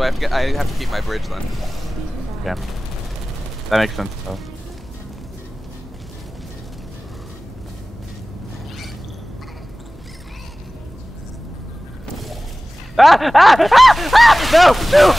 So I have to get. I have to keep my bridge then. Okay. That makes sense though. Ah! Ah! Ah! Ah! No! No!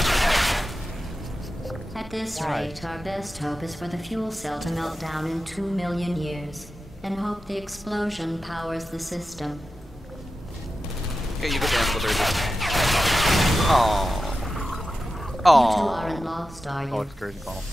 At this rate, our best hope is for the fuel cell to melt down in two million years, and hope the explosion powers the system. Yeah, you get to handle the bridges. Oh. You two Oh. aren't lost, are you? Oh, excursion call.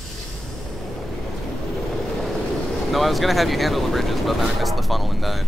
No, I was gonna have you handle the bridges, but then I missed the funnel and died.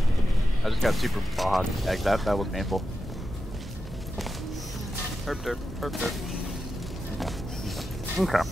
I just got super bogged. egg. That that was painful. Herp derp, herp derp. Okay.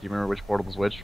Do you remember which portal was which?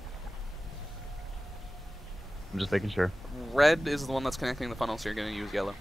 I'm just making sure. Red is the one that's connecting the funnel, so you're gonna use yellow.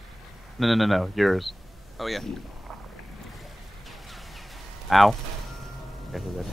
No, no, no, no. Yours. Oh yeah. Ow. Okay, we're good.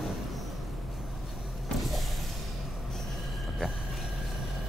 Okay.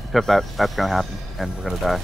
Except that that's gonna happen, and we're gonna die.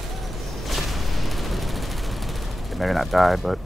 Okay, maybe not die, but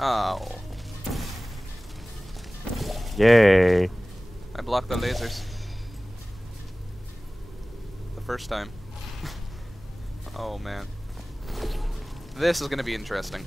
Oh. yay! I blocked the lasers. The first time. oh man. This is gonna be interesting.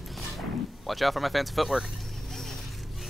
Watch out for my fancy footwork.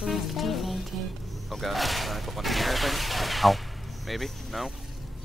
Oh god. Can I put one here, I think? Ow. Maybe? No?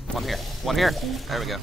One here. One here! There we go.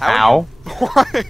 How Ow! Why?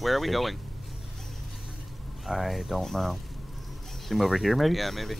Where are we going? I don't know. Zoom over here, maybe. Yeah, maybe.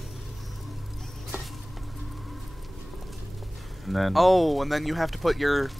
And then. Oh, and then you have to put your...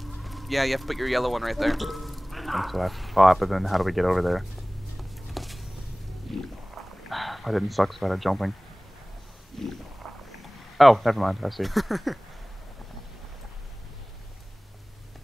Yeah, you have to put your yellow one right there. And so I thought, but then how do we get over there? I didn't suck so bad at jumping. Oh, never mind. I see.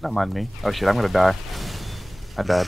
Not mind me. Oh shit, I'm gonna die. I died.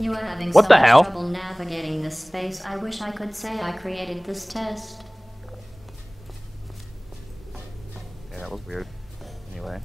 You are having What so the much hell? trouble navigating this space. I wish I could say I created this test. Yeah, that was weird. Anyway.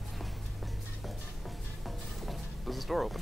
Does this door open?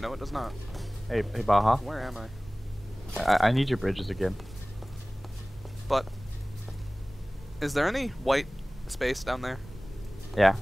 No, it does not. Hey, hey Baha. Where am I? I, I need your bridges again. But... Is there any white space down there? Yeah.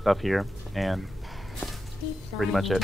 Stuff here, and pretty much it.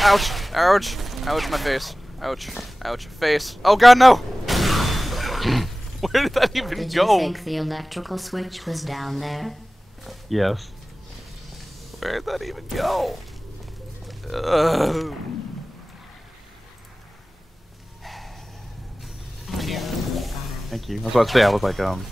Ouch! Ouch! Ouch, my face. Ouch. Ouch. Face. Oh god, no! Where did that even Did you go? think the electrical switch was down there? Yes. Where did that even go? Ugh. Thank you. I was about to say, I was like, um.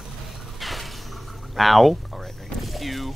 Ow. Alright, right here. You.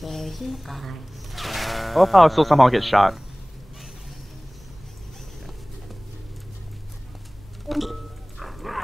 There you are. I love how I still somehow get shot.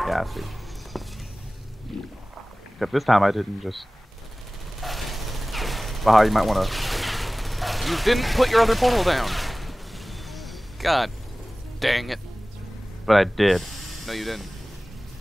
Yeah, I see. Except this time I didn't just. Baha, you might want to. You didn't put your other portal down. God. Dang it. But I did. No, you didn't.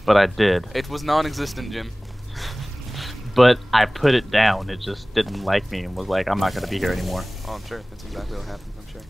But I did. It was non-existent, Jim. But I put it down. It just didn't like me and was like, I'm not gonna be here anymore. Oh, I'm sure. That's exactly what happened, I'm sure.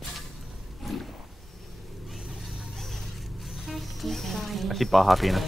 I see Baha penis.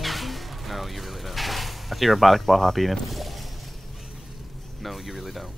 No, you really don't. I see robotic Baha penis. No, you really don't.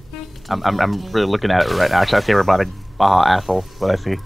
I'm, I'm, I'm really looking at it right now. Actually, I see robotic Baha asshole. What I see.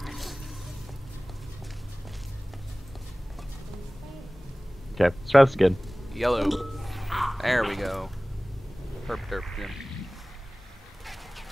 Okay, let's try this again. Yellow. There we go. Herp derp, Jim.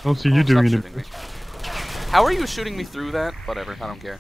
I don't see Oh, oh doing shooting me. How are you shooting me through that? Whatever, I don't care.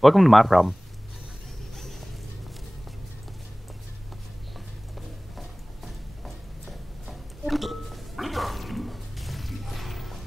Welcome to my problem.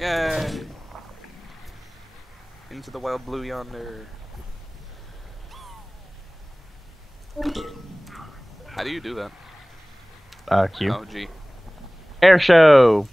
Yay! Into the wild blue yonder. How do you do that? Uh, Q. Oh, gee. Air show!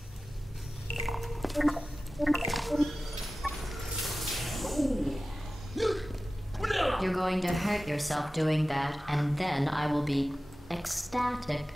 You're going to hurt yourself doing that, and then I will be ecstatic.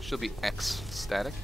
She'll be X static.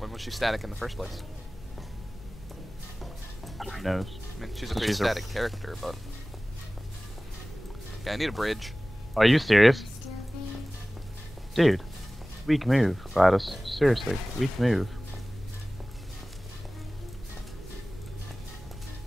When was she static in the first place? Who knows? I mean, she's a pretty she's a- static character, but. Okay, I need a bridge. Are you serious? Dude. Weak move, GLaDOS. Seriously, weak move.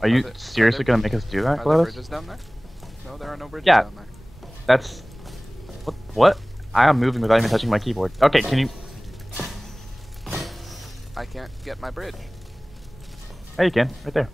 Are you Are there- are seriously there- gonna make us do Are that, there GLaDOS? bridges down there? No, there are no bridges Yeah. down there. That's what? What? I am moving without even touching my keyboard. Okay, can you? I can't get my bridge. Hey, you can. Right there.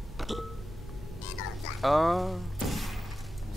Uh,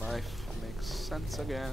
life makes sense again.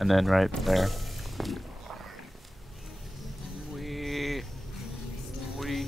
And then right there. We, we.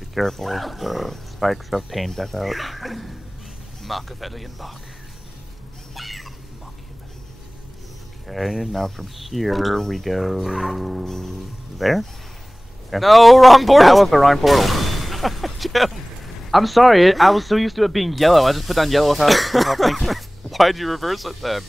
Be careful. The spikes of pain death out. Machiavellian Bach. Okay, now from here we go there. Okay. No, wrong portal. That was the wrong portal. Jim. I'm sorry. I was so used to it being yellow. I just put down yellow without, without thinking. Why'd you reverse it then?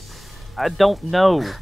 I don't know.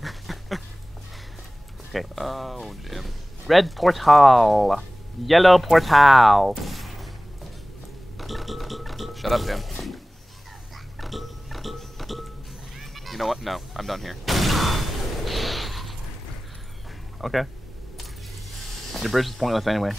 Okay. Oh, Jim. Red portal. Yellow portal. Shut up, Jim. You know what? No, I'm done here. Okay. Your bridge is pointless anyway.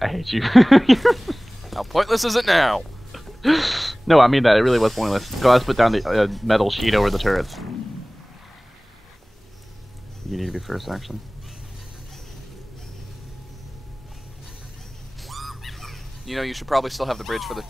I hate you. How pointless is it now? no, I mean that. It really was pointless. Go, let's put down the uh, metal sheet over the turrets. You need to be first, actually. You know, you should probably still have the bridge for the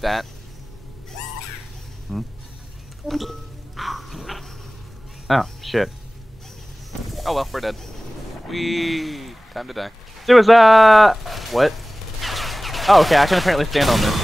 that. Hmm? Oh, shit. Oh well, we're dead. We time to die. There was uh what? Oh, okay. I can apparently stand on this.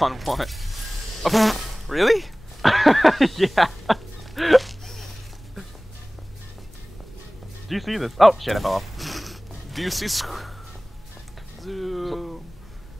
On what? Oh, really? yeah. Do you see this? Oh shit! I fell off. Do you see? Zoom.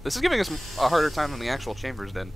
This is giving us a harder time than the actual chambers did.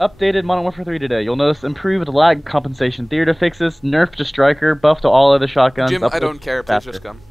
Updated Modern Warfare 3 today. You'll notice improved lag compensation, theater fixes, nerf to striker, buff to all other shotguns. Jim, I don't care. Please faster. just come.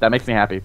That makes me happy.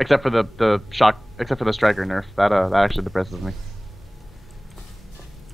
Except for the the shock, except for the striker nerf. That uh that actually depresses me.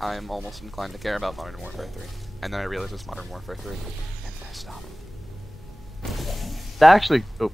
I am almost inclined to care about Modern Warfare 3, and then I realize it's Modern Warfare 3, and I stop. That actually. Oh.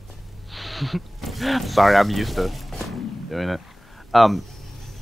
Sorry, I'm used to doing it. Um,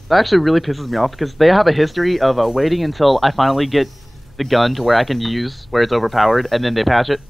that actually really pisses me off because they have a history of uh, waiting until I finally get the gun to where I can use where it's overpowered, and then they patch it.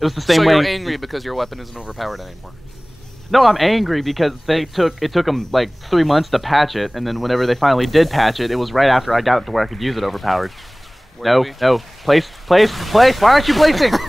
It was the same so way. you're angry because your weapon isn't overpowered anymore. No, I'm angry because they took it took them like three months to patch it, and then whenever they finally did patch it, it was right after I got it to where I could use it overpowered. Where no, we- no, place, place, place. Why aren't you placing?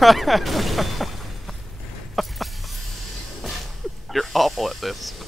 You're awful at this.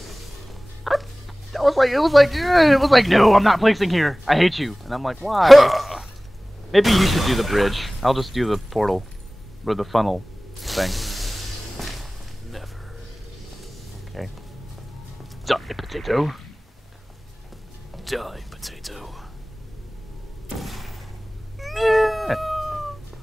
I was like, it was like, "Eh," it was like, no, I'm not placing here. I hate you. And I'm like, why? Maybe you should do the bridge. I'll just do the portal, or the funnel thing. Never. Okay. Die, potato. Die, potato.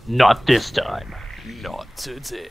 Not this time. Not today.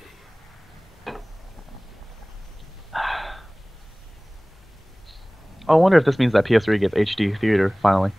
I wonder if this means that PS3 gets HD theater finally.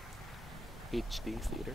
HD theater.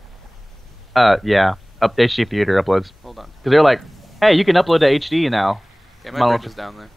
Uh, yeah. Up HD theater uploads Hold on. because they're like, hey, you can upload to HD now. Okay, my Model- bridge is down there.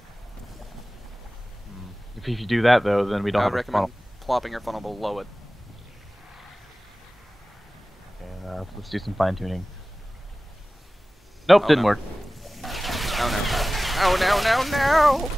If you do that though, then we don't I have recommend funnel. plopping your funnel below it. Okay, uh, let's do some fine tuning. Nope, Oh, didn't no. work. Oh no. Oh no, no,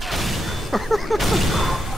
no!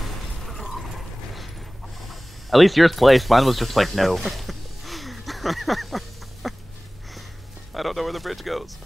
At least yours placed. Mine was just like no. I don't know where the bridge goes.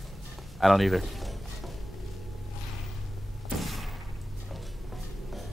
I don't either.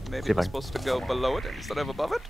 Maybe See if I it's supposed to go below it instead of above it?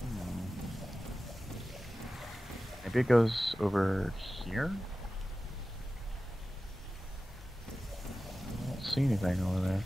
Hmm. Maybe it goes over here. I don't see anything over there.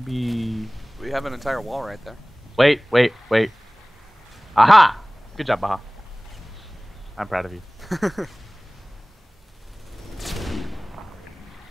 Maybe. We have an entire wall right there. Wait, wait, wait. Aha! Good job, Baha. I'm proud of you.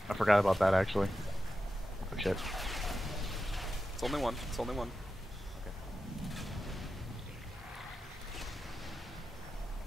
I forgot about that actually. Oh shit. It's only one. It's only one.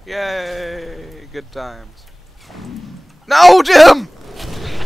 Okay. Yay! Good times. No, Jim!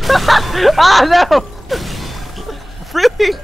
ah no! Really?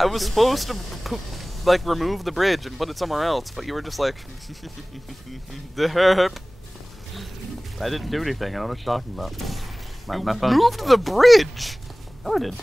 I was supposed to like remove the bridge and put it somewhere else, but you were just like, derp. I didn't do anything. I don't know what you're talking about. My, You my phone. moved the bridge. Oh, I did.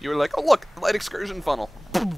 You were like, oh look, light excursion funnel.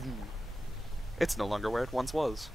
It's no longer where it once was.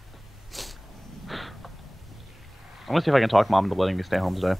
I want to see if I can talk mom into letting me stay home today,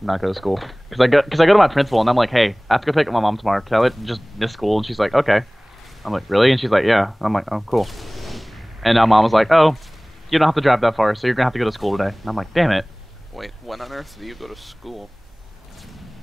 not go to school. Cause I go, cause I go to my principal and I'm like, hey, I have to go pick up my mom tomorrow. Can I let just miss school? And she's like, okay. I'm like, really? And she's like, yeah. I'm like, oh, cool. And now mom was like, oh, you don't have to drive that far, so you're gonna have to go to school today. And I'm like, damn it, Wait, when on earth do you go to school?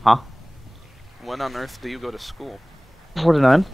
huh? When on earth do you go to school? Four to nine.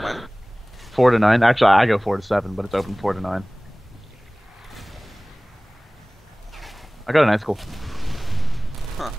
When? Four to nine. Actually, I go four to seven, but it's open four to nine. I go to night school. Huh.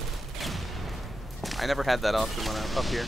I never had that option when I was up here.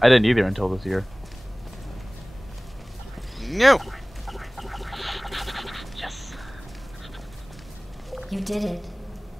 I didn't either until this year. No! Yes. You did it.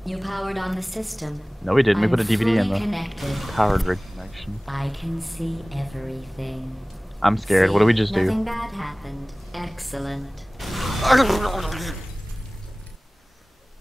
You powered on the system. No, we didn't. We I'm put a DVD in fully the connected. powered grid connection. I can see everything. I'm scared. What do we just do? Nothing bad happened. Excellent.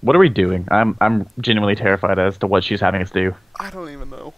What are we doing? I'm I'm genuinely terrified as to what she's having us do. I don't even know.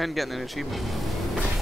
And getting an achievement.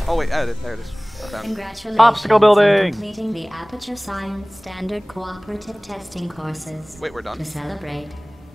Oh wait, edit. There it is. I. Congratulations Obstacle building! completing the Aperture Science Standard Cooperative Testing courses. Wait, we're done? To celebrate,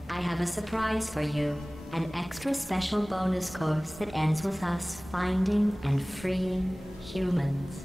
I have a surprise for you. An extra special bonus course that ends with us finding and freeing humans.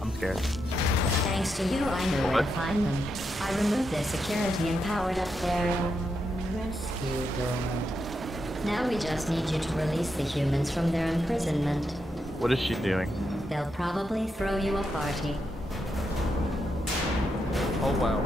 I'm scared. Thanks to you, I know where to find them. I removed their security and powered up their rescue door. Now we just need you to release the humans from their imprisonment. What is she doing? They'll probably throw you a party. Oh wow.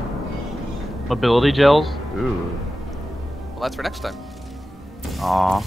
Mobility gels? Ooh. Well, that's for next time. Aw.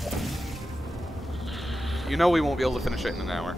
You know we won't be able to finish it in an hour.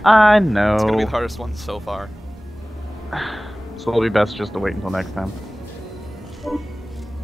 I know. It's gonna be the hardest one so far. So it'll be best just to wait until next time.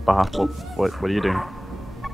Bah, what, what, what are you doing?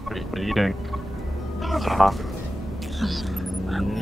What are you, what are you doing? Baha.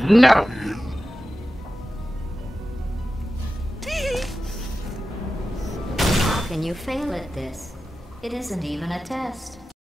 No! How can you fail at this? It isn't even a test.